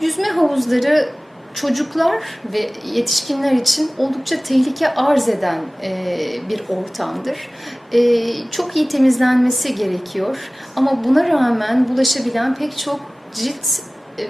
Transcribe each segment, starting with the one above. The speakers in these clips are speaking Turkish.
Yüzme havuzları çocuklar ve yetişkinler için oldukça tehlike arz eden e, bir ortamdır. E, çok iyi temizlenmesi gerekiyor ama buna rağmen bulaşabilen pek çok cilt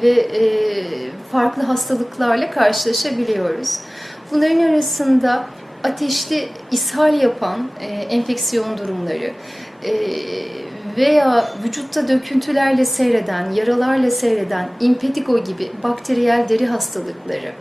ve e, farklı hastalıklarla karşılaşabiliyoruz. Bunların arasında ateşli ishal yapan e, enfeksiyon durumları, e, veya vücutta döküntülerle seyreden, yaralarla seyreden impetigo gibi bakteriyel deri hastalıkları,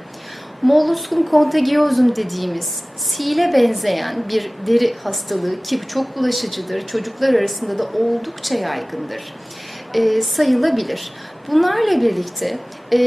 molluscum contagiosum dediğimiz sile benzeyen bir deri hastalığı ki çok bulaşıcıdır, çocuklar arasında da oldukça yaygındır, e, sayılabilir. Bunlarla birlikte e,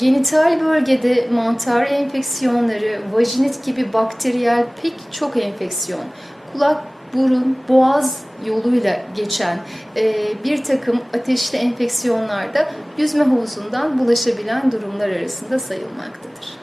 genital bölgede mantar enfeksiyonları, vajinit gibi bakteriyel pek çok enfeksiyon, kulak, burun, boğaz yoluyla geçen e, bir takım ateşli enfeksiyonlarda yüzme havuzundan bulaşabilen durumlar arasında sayılmaktadır.